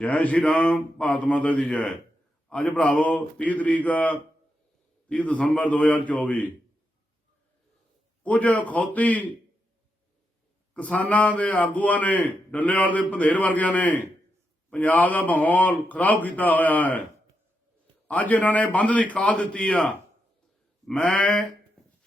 ਜੈ ਸ਼੍ਰੀ ਰਾਮ, ਭਾਰਤ ਮਾਤਾ ਦੀ ਜੈ। ਅੱਜ ਭਰਾਵੋ 30 ਤਰੀਕ ਆ 30 ਦਸੰਬਰ 2024 ਕੁਝ ਖੌਤੀ ਕਿਸਾਨਾਂ ਦੇ ਆਗੂਆਂ ਨੇ, ਡੱਲੇਵਾਲ ਦੇ ਭੰਦੇਰ ਵਰਗਿਆਂ ਨੇ ਪੰਜਾਬ ਦਾ ਮਾਹੌਲ ਖਰਾਬ ਕੀਤਾ ਹੋਇਆ ਹੈ। ਅੱਜ ਇਹਨਾਂ ਨੇ ਬੰਦ ਦੀ ਕਾਲ ਦਿੱਤੀ ਆ। ਮੈਂ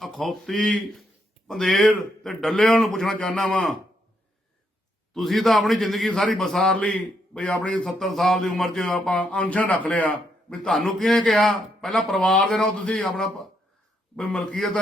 ਅਖੌਤੀ ਭੰਦੇਰ ਤੇ ਡੱਲੇਵਾਲ ਨੂੰ ਪੁੱਛਣਾ ਚਾਹੁੰਦਾ ਵਾਂ, ਤੁਸੀਂ ਤਾਂ ਆਪਣੀ ਜ਼ਿੰਦਗੀ ਸਾਰੀ ਬਸਾਰ ਲਈ ਬਈ ਆਪਣੀ 70 ਸਾਲ ਦੀ ਉਮਰ 'ਚ ਆਪਾਂ ਅਨਸ਼ਨ ਰੱਖ ਲਿਆ। ਵੀ ਤੁਹਾਨੂੰ ਕਿਹਨੇ ਕਿਹਾ? ਪਹਿਲਾਂ ਪਰਿਵਾਰ ਦੇ ਨਾਲ ਤੁਸੀਂ ਆਪਣਾ ਪ- ਮਲਕੀਅਤ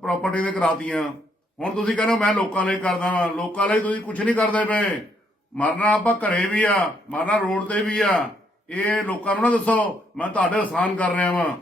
ਪ੍ਰਾਪਰਟੀ ਦੇ ਕਰਾਤੀਆਂ। ਹੁਣ ਤੁਸੀਂ ਕਹਿੰਦੇ ਹੋ, ਮੈਂ ਲੋਕਾਂ ਲਈ ਕਰਦਾ ਵਾਂ। ਲੋਕਾਂ ਲਈ ਤੁਸੀਂ ਕੁਝ ਨਹੀਂ ਕਰਦੇ ਪਏ। ਮਰਨਾ ਆਪਾਂ ਘਰੇ ਵੀ ਆ, ਮਰਨਾ ਰੋਡ ਤੇ ਵੀ ਆ। ਇਹ ਲੋਕਾਂ ਨੂੰ ਨਾ ਦੱਸੋ, ਮੈਂ ਤੁਹਾਡੇ ਆਸਾਨ ਕਰ ਰਿਹਾ ਵਾਂ।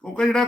ਕਿਉਂਕਿ ਜਿਹੜਾ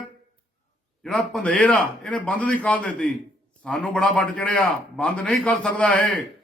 ਜਿਹੜਾ ਪੰਧੇਰ ਆ, ਇਹਨੇ ਬੰਦ ਦੀ ਕਾਲ ਦਿੱਤੀ। ਸਾਨੂੰ ਬੜਾ ਵੱਟ ਚੜਿਆ। ਬੰਦ ਨਹੀਂ ਕਰ ਸਕਦਾ ਇਹ।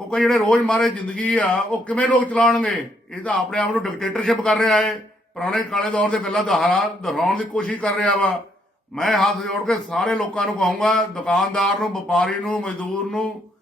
ਕਿਉਂਕਿ ਜਿਹੜੇ ਰੋਜ਼ ਮਾਰੇ ਜ਼ਿੰਦਗੀ ਆ, ਉਹ ਕਿਵੇਂ ਲੋਕ ਚਲਾਉਣਗੇ? ਇਹ ਤਾਂ ਆਪਣੇ ਆਪ ਨੂੰ ਡਿਕਟੇਟਰਸ਼ਿਪ ਕਰ ਰਿਹਾ ਹੈ ਪੁਰਾਣੇ ਕਾਲੇ ਦੌਰ ਦੇ ਪਹਿਲਾਂ ਦੁਹਰਾ ਦੁਹਰਾਉਣ ਦੀ ਕੋਸ਼ਿਸ਼ ਕਰ ਰਿਹਾ ਵਾ। ਮੈਂ ਹੱਥ ਜੋੜ ਕੇ ਸਾਰੇ ਲੋਕਾਂ ਨੂੰ ਕਹੂੰਗਾ, ਦੁਕਾਨਦਾਰ ਨੂੰ, ਵਪਾਰੀ ਨੂੰ, ਮਜ਼ਦੂਰ ਨੂੰ,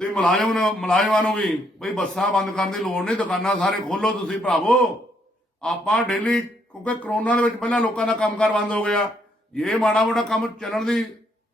ਤੇ ਮੁਲਾਜ਼ਮ ਨੂੰ, ਮੁਲਾਜ਼ਮਾਂ ਨੂੰ ਵੀ, ਬਈ ਬੱਸਾਂ ਬੰਦ ਕਰਨ ਦੀ ਲੋੜ ਨਹੀਂ, ਦੁਕਾਨਾਂ ਸਾਰੇ ਖੋਲੋ ਤੁਸੀਂ ਭਰਾਵੋ। ਆਪਾਂ ਡੇਲੀ ਕਿਉਂਕਿ ਕਰੋਨਾ ਦੇ ਵਿੱਚ ਪਹਿਲਾਂ ਲੋਕਾਂ ਦਾ ਕੰਮਕਾਰ ਬੰਦ ਹੋ ਗਿਆ। ਜੇ ਮਾੜਾ ਮੋਟਾ ਕੰਮ ਚੱਲਣ ਦੀ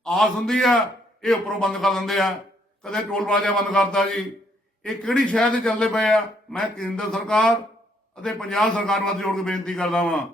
ਆਸ ਹੁੰਦੀ ਆ, ਇਹ ਉੱਪਰੋਂ ਬੰਦ ਕਰ ਦਿੰਦੇ ਆ। ਕਦੇ ਟੋਲ ਪਲਾਜ਼ਾ ਬੰਦ ਕਰਤਾ ਜੀ। ਇਹ ਕਿਹੜੀ ਸ਼ਹਿਰ ਤੇ ਚੱਲਦੇ ਪਏ ਆ? ਮੈਂ ਕੇਂਦਰ ਸਰਕਾਰ ਅਤੇ ਪੰਜਾਬ ਸਰਕਾਰ ਨੂੰ ਜੋੜ ਕੇ ਬੇਨਤੀ ਕਰਦਾ ਵਾਂ।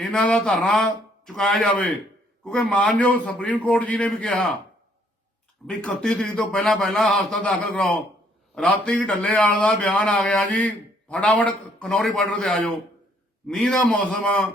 ਇਹਨਾਂ ਦਾ ਧਰਨਾ ਚੁਕਾਇਆ ਜਾਵੇ। ਕਿਉਂਕਿ ਮਾਨਯੋਗ ਸੁਪਰੀਮ ਕੋਰਟ ਜੀ ਨੇ ਵੀ ਕਿਹਾ ਵੀ 31 ਤਰੀਕ ਤੋਂ ਪਹਿਲਾਂ ਪਹਿਲਾਂ ਹਸਪਤਾਲ ਦਾਖਲ ਕਰਾਓ। ਰਾਤੀ ਢੱਲੇ ਵਾਲ ਦਾ ਬਿਆਨ ਆ ਗਿਆ ਜੀ। ਫਟਾਫਟ ਖਨੌਰੀ ਬਾਰਡਰ ਤੇ ਆ ਜਾਓ। ਮੀਂਹ ਦਾ ਮੌਸਮ ਆ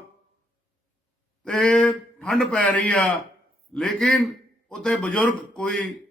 ਤੇ ਠੰਡ ਪੈ ਰਹੀ ਆ। ਲੇਕਿਨ ਉੱਥੇ ਬਜ਼ੁਰਗ ਕੋਈ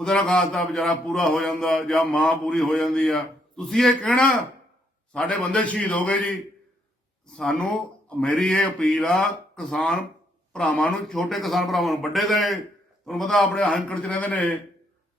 ਕੁਦਰਤ ਖਾਸਤਾ ਵਿਚਾਰਾ ਪੂਰਾ ਹੋ ਜਾਂਦਾ, ਜਾਂ ਮਾਂ ਪੂਰੀ ਹੋ ਜਾਂਦੀ ਆ। ਤੁਸੀਂ ਇਹ ਕਹਿਣਾ, ਸਾਡੇ ਬੰਦੇ ਸ਼ਹੀਦ ਹੋ ਗਏ ਜੀ। ਸਾਨੂੰ ਮੇਰੀ ਇਹ ਅਪੀਲ ਆ, ਕਿਸਾਨ ਭਰਾਵਾਂ ਨੂੰ, ਛੋਟੇ ਕਿਸਾਨ ਭਰਾਵਾਂ ਨੂੰ ਵੱਡੇ ਦੇ ਤੁਹਾਨੂੰ ਪਤਾ ਆਪਣੇ ਹੰਕੜ ਚ ਰਹਿੰਦੇ ਨੇ।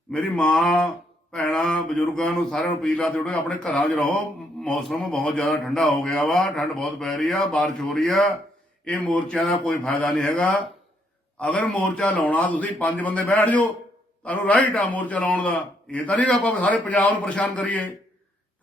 ਮੇਰੀ ਮਾਂ, ਭੈਣਾਂ, ਬਜ਼ੁਰਗਾਂ ਨੂੰ ਸਾਰਿਆਂ ਨੂੰ ਅਪੀਲ ਆ ਤੇ ਉਹਦੇ ਆਪਣੇ ਘਰਾਂ 'ਚ ਰਹੋ। ਮੌਸਮ ਬਹੁਤ ਜ਼ਿਆਦਾ ਠੰਡਾ ਹੋ ਗਿਆ ਵਾ, ਠੰਡ ਬਹੁਤ ਪੈ ਰਹੀ ਆ, ਬਾਰਿਸ਼ ਹੋ ਰਹੀ ਆ। ਇਹ ਮੋਰਚਿਆਂ ਦਾ ਕੋਈ ਫਾਇਦਾ ਨਹੀਂ ਹੈਗਾ। ਅਗਰ ਮੋਰਚਾ ਲਾਉਣਾ, ਤੁਸੀਂ ਪੰਜ ਬੰਦੇ ਬੈਠ ਜਾਓ। ਤੁਹਾਨੂੰ ਰਾਈਟ ਆ ਮੋਰਚਾ ਲਾਉਣ ਦਾ। ਇਹ ਤਾਂ ਨਹੀਂ ਵੀ ਆਪਾਂ ਸਾਰੇ ਪੰਜਾਬ ਨੂੰ ਪਰੇਸ਼ਾਨ ਕਰੀਏ।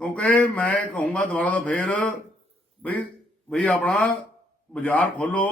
ਕਿਉਂਕਿ ਮੈਂ ਕਹੂੰਗਾ ਦੁਬਾਰਾ ਤੋਂ ਫੇਰ ਬਈ ਬਈ ਆਪਣਾ ਬਾਜ਼ਾਰ ਖੋਲੋ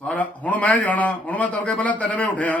ਸਾਰਾ, ਹੁਣ ਮੈਂ ਜਾਣਾ, ਹੁਣ ਮੈਂ ਤੜਕੇ ਪਹਿਲਾਂ 3 ਵਜੇ ਉੱਠਿਆ।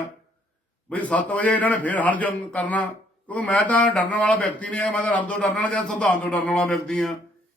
ਬਈ 7 ਵਜੇ ਇਹਨਾਂ ਨੇ ਫੇਰ ਹਲ ਜੰਗ ਕਰਨਾ। ਕਿਉਂਕਿ ਮੈਂ ਤਾਂ ਡਰਨ ਵਾਲਾ ਵਿਅਕਤੀ ਨਹੀਂ ਆ, ਮੈਂ ਤਾਂ ਰੱਬ ਤੋਂ ਡਰਨ ਵਾਲਾ ਜਾਂ ਸੰਵਿਧਾਨ ਤੋਂ ਡਰਨ ਵਾਲਾ ਵਿਅਕਤੀ ਆ।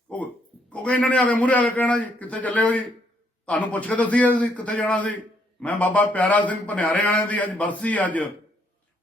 ਕਿਉਂਕਿ ਇਹਨਾਂ ਨੇ ਆ ਮੂਹਰੇ ਆ ਕੇ ਕਹਿਣਾ ਜੀ, ਕਿੱਥੇ ਚੱਲੇ ਹੋ ਜੀ? ਤੁਹਾਨੂੰ ਪੁੱਛ ਕੇ ਦੱਸੀਏ ਤੁਸੀਂ ਕਿੱਥੇ ਜਾਣਾ ਸੀ? ਮੈਂ ਬਾਬਾ ਪਿਆਰਾ ਸਿੰਘ ਭਨਿਆਰੇ ਵਾਲਿਆਂ ਦੀ ਅੱਜ ਬਰਸੀ ਅੱਜ।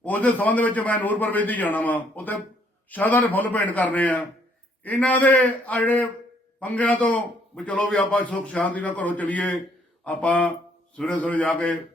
ਉਹਦੇ ਸੰਬੰਧ ਵਿੱਚ ਮੈਂ ਨੂਰਪੁਰ ਵੇਦੀ ਜਾਣਾ ਵਾ। ਉੱਥੇ ਸ਼ਰਧਾ ਦੇ ਫੁੱਲ ਭੇਂਟ ਕਰਨੇ ਆ। ਇਹਨਾਂ ਦੇ ਆ ਜਿਹੜੇ ਪੰਗਿਆਂ ਤੋਂ ਵੀ ਚਲੋ ਵੀ ਆਪਾਂ ਸੁਖ ਸ਼ਾਂਤੀ ਨਾਲ ਘਰੋਂ ਚਲੀਏ, ਆਪਾਂ ਸਵੇਰੇ ਸਵੇਰੇ ਜਾ ਕੇ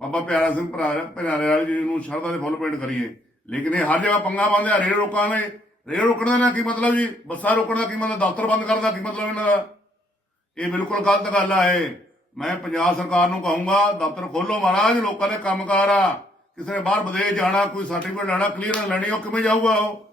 ਬਾਬਾ ਪਿਆਰਾ ਸਿੰਘ ਭਰਾ- ਵਾਲੇ ਜੀ ਨੂੰ ਸ਼ਰਧਾ ਦੇ ਫੁੱਲ ਭੇਂਟ ਕਰੀਏ। ਲੇਕਿਨ ਇਹ ਹਰ ਜਗ੍ਹਾ ਪੰਗਾ ਪਾਉਂਦੇ ਆ ਰੇਲ ਰੋਕਾਂਗੇ ਰੇਲ ਰੋਕਣ ਦਾ ਨਾ ਕੀ ਮਤਲਬ ਜੀ? ਬੱਸਾਂ ਰੋਕਣ ਦਾ ਕੀ ਮਤਲਬ? ਦਫ਼ਤਰ ਬੰਦ ਕਰਨ ਦਾ ਕੀ ਮਤਲਬ ਇਹਨਾਂ ਦਾ? ਇਹ ਬਿਲਕੁਲ ਗਲਤ ਗੱਲ ਆ ਇਹ। ਮੈਂ ਪੰਜਾਬ ਸਰਕਾਰ ਨੂੰ ਕਹੂੰਗਾ, ਦਫ਼ਤਰ ਖੋਲੋ ਮਹਾਰਾਜ, ਲੋਕਾਂ ਦੇ ਕੰਮਕਾਰ ਆ। ਕਿਸੇ ਨੇ ਬਾਹਰ ਵਿਦੇਸ਼ ਜਾਣਾ, ਕੋਈ ਸਰਟੀਫਿਕੇਟ ਲੈਣਾ ਕਲੀਅਰੈਂਸ ਲੈਣੀ ਉਹ ਕਿਵੇਂ ਜਾਊਗਾ ਉਹ?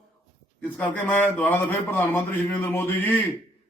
ਇਸ ਕਰਕੇ ਮੈਂ ਦੁਬਾਰਾ ਤੋਂ ਫਿਰ ਪ੍ਰਧਾਨ ਮੰਤਰੀ ਸ਼੍ਰੀ ਨਰਿੰਦਰ ਮੋਦੀ ਜੀ,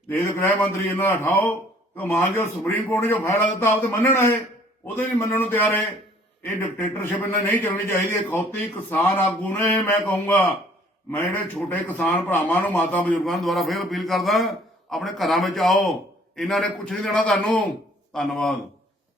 ਦੇਸ਼ ਦੇ ਗ੍ਰਹਿ ਮੰਤਰੀ ਇਹਨਾਂ ਦਾ ਉਠਾਓ ਕਿ ਮਾਨਯੋਗ ਸੁਪਰੀਮ ਕੋਰਟ ਨੇ ਜੋ ਫੈਸਲਾ ਦਿੱਤਾ, ਉਹ ਤੇ ਹੈ ਉਹਦੇ ਨਹੀਂ ਮੰਨਣ ਨੂੰ ਤਿਆਰ ਹੈ। ਇਹ ਡਿਕਟੇਟਰਸ਼ਿਪ ਇਹਨਾਂ ਨਹੀਂ ਚੱਲਣੀ ਚਾਹੀਦੀ, ਇਹ ਖੌਤੀ ਕਿਸਾਨ ਆਗੂ ਨੇ, ਮੈਂ ਕਹੂੰਗਾ। ਮੈਂ ਜਿਹੜੇ ਛੋਟੇ ਕਿਸਾਨ ਭਰਾਵਾਂ ਨੂੰ, ਮਾਤਾ ਬਜ਼ੁਰਗਾਂ ਨੂੰ ਦੁਆਰਾ ਫੇਰ ਅਪੀਲ ਕਰਦਾ, ਆਪਣੇ ਘਰਾਂ ਵਿੱਚ ਆਓ, ਇਹਨਾਂ ਨੇ ਕੁਝ ਨਹੀਂ ਦੇਣਾ ਤੁਹਾਨੂੰ। ਧੰਨਵਾਦ।